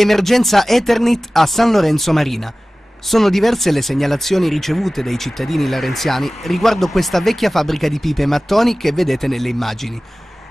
Emergenza Eternit a San Lorenzo Marina. Sono diverse le segnalazioni ricevute dai cittadini larenziani riguardo questa vecchia fabbrica di pipe e mattoni che vedete nelle immagini.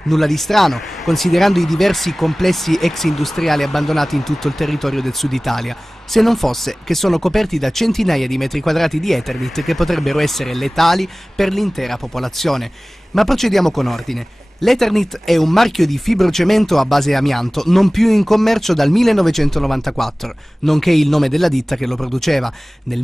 Nulla di strano, considerando i diversi complessi ex industriali abbandonati in tutto il territorio del sud Italia, se non fosse che sono coperti da centinaia di metri quadrati di Eternit che potrebbero essere letali per l'intera popolazione. Ma procediamo con ordine. L'Eternit è un marchio di fibrocemento a base amianto, non più in commercio dal 1994, nonché il nome della ditta che lo produceva. Nel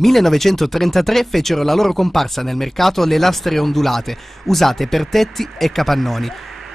1933 fecero la loro comparsa nel mercato le lastre ondulate, usate per tetti e capannoni.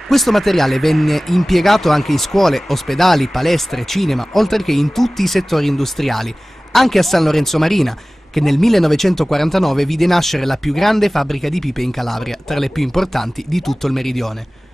Questo materiale venne impiegato anche in scuole, ospedali, palestre, cinema, oltre che in tutti i settori industriali, anche a San Lorenzo Marina, che nel 1949 vide nascere la più grande fabbrica di pipe in Calabria, tra le più importanti di tutto il meridione.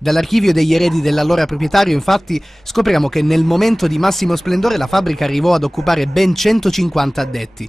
Dall'archivio degli eredi dell'allora proprietario, infatti, scopriamo che nel momento di massimo splendore la fabbrica arrivò ad occupare ben 150 addetti.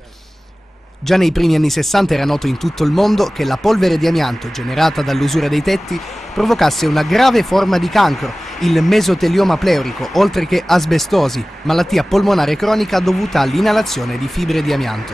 Già nei primi anni 60 era noto in tutto il mondo che la polvere di amianto generata dall'usura dei tetti provocasse una grave forma di cancro, il mesotelioma pleurico, oltre che asbestosi, malattia polmonare cronica dovuta all'inalazione di fibre di amianto.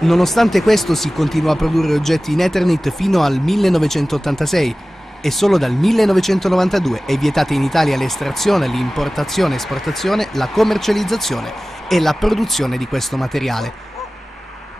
Nonostante questo si continuò a produrre oggetti in Eternit fino al 1986, e solo dal 1992 è vietata in Italia l'estrazione, l'importazione, esportazione, la commercializzazione e la produzione di questo materiale.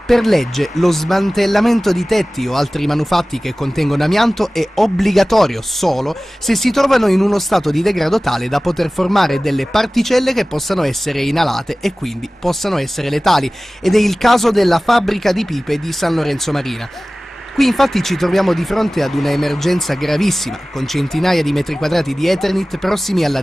Per legge lo smantellamento di tetti o altri manufatti che contengono amianto è obbligatorio solo se si trovano in uno stato di degrado tale da poter formare delle particelle che possano essere inalate e quindi possano essere letali ed è il caso della fabbrica di pipe di San Lorenzo Marina Qui infatti ci troviamo di fronte ad una emergenza gravissima, con centinaia di metri quadrati di Eternit prossimi alla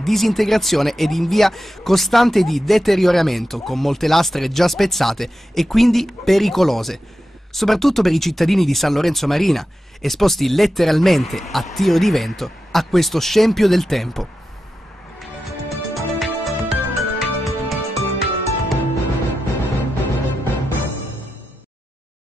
disintegrazione ed in via costante di deterioramento, con molte lastre già spezzate e quindi pericolose. Soprattutto per i cittadini di San Lorenzo Marina, esposti letteralmente a tiro di vento a questo scempio del tempo.